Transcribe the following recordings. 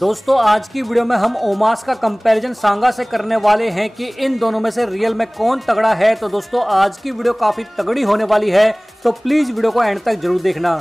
दोस्तों आज की वीडियो में हम ओमास का कंपैरिजन सांगा से करने वाले हैं कि इन दोनों में से रियल में कौन तगड़ा है। तो दोस्तों आज की वीडियो काफ़ी तगड़ी होने वाली है तो प्लीज़ वीडियो को एंड तक ज़रूर देखना।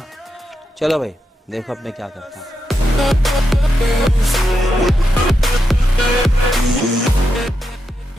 चलो भाई देखो अब मैं क्या करता हूँ।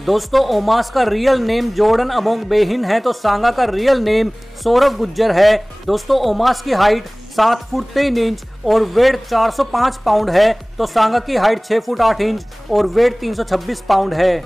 दोस्तों ओमास का रियल नेम जोर्डन अमोंग बेहिन है तो सांगा का रियल नेम सौरभ गुज्जर है। दोस्तों ओमास की हाइट सात फुट तीन इंच और वेट 405 पाउंड है। तो सांगा की हाइट 6 फुट 8 इंच और वेट 326 पाउंड है।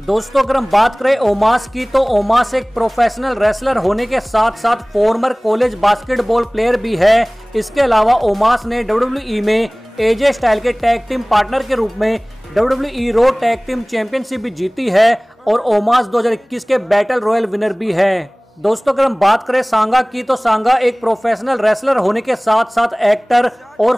दोस्तों, अगर हम बात करें ओमास की तो ओमास एक प्रोफेशनल रेसलर होने के साथ साथ फॉर्मर कॉलेज बास्केटबॉल प्लेयर भी है। इसके अलावा ओमास ने डब्ल्यू में एजे स्टाइल के टैग टीम पार्टनर के रूप में W Raw tag team championship भी जीती है और ओमास 2021 के बैटल रॉयल विनर भी है। दोस्तों, अगर हम बात करें सांगा की तो सांगा एक प्रोफेशनल रेसलर होने के साथ साथ एक्टर और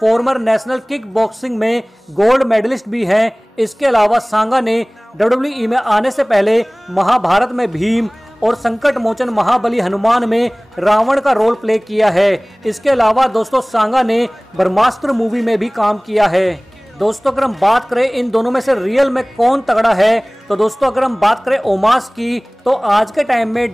फॉर्मर नेशनल किक बॉक्सिंग में गोल्ड मेडलिस्ट भी हैं। इसके अलावा सांगा ने डब्ल्यू में आने से पहले महाभारत में भीम और संकट मोचन महाबली हनुमान में रावण का रोल प्ले किया है। इसके अलावा दोस्तों, सांगा ने ब्रह्मास्त्र मूवी में भी काम किया है। दोस्तों, अगर हम बात करें इन दोनों में से रियल में कौन तगड़ा है तो दोस्तों, अगर हम बात करें ओमास की तो आज के टाइम में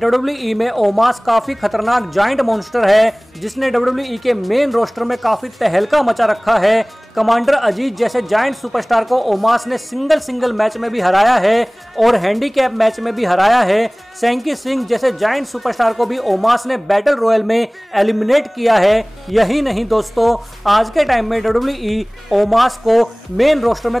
डब्ल्यू में ओमास काफ़ी खतरनाक जॉइंट मॉन्स्टर है, जिसने डब्ल्यू के मेन रोस्टर में काफ़ी तहलका मचा रखा है। कमांडर अजीत जैसे जाइंट सुपरस्टार को ओमास ने सिंगल सिंगल मैच में भी हराया है और हैंडीकैप मैच में भी हराया है। सैंकी सिंह जैसे जाइंट सुपरस्टार को भी ओमास ने बैटल रॉयल में एलिमिनेट किया है। यही नहीं दोस्तों, आज के टाइम में डब्ल्यू ओमास को मेन रोस्टर में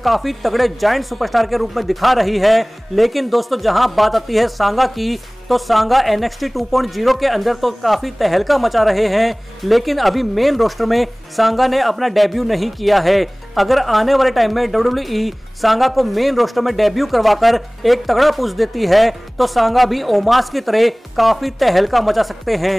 काफ़ी तगड़े जाइंट सुपरस्टार के रूप में दिखा रही है। लेकिन दोस्तों, जहाँ बात आती है सांगा की तो सांगा NXT 2.0 के अंदर तो काफ़ी तहलका मचा रहे हैं लेकिन अभी मेन रोस्टर में सांगा ने अपना डेब्यू नहीं किया है। अगर आने वाले टाइम में WWE सांगा को मेन रोस्टर में डेब्यू करवाकर एक तगड़ा पूछ देती है तो सांगा भी ओमास की तरह काफ़ी तहलका मचा सकते हैं।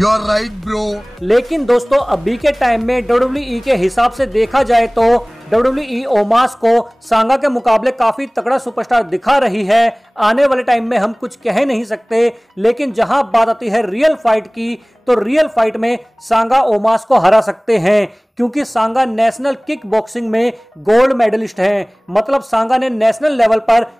यू आर राइट ब्रो लेकिन दोस्तों अभी के टाइम में डब्ल्यू के हिसाब से देखा जाए तो डब्ल्यू ओमास को सांगा के मुकाबले काफ़ी तगड़ा सुपरस्टार दिखा रही है। आने वाले टाइम में हम कुछ कह नहीं सकते, लेकिन जहाँ बात आती है रियल फाइट की तो रियल फाइट में सांगा ओमास को हरा सकते हैं, क्योंकि सांगा नेशनल किक बॉक्सिंग में गोल्ड मेडलिस्ट हैं। मतलब सांगा ने नेशनल लेवल पर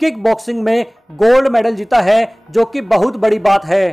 किक बॉक्सिंग में गोल्ड मेडल जीता है, जो कि बहुत बड़ी बात है।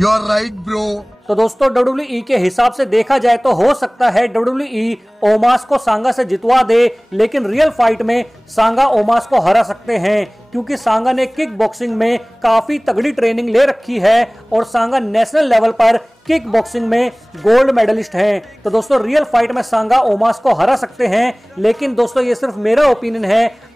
यू आर राइट ब्रो तो दोस्तों डब्ल्यू के हिसाब से देखा जाए तो हो सकता है डब्ल्यू ओमास को सांगा से जितवा दे, लेकिन रियल फाइट में सांगा ओमास को हरा सकते हैं, क्योंकि सांगा ने किक बॉक्सिंग में काफ़ी तगड़ी ट्रेनिंग ले रखी है और सांगा नेशनल लेवल पर किक बॉक्सिंग में गोल्ड मेडलिस्ट हैं। तो दोस्तों रियल फाइट में सांगा ओमास को हरा सकते हैं, लेकिन दोस्तों, ये सिर्फ़ मेरा ओपिनियन है।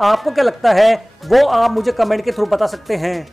आपको क्या लगता है? वो आप मुझे कमेंट के थ्रू बता सकते हैं।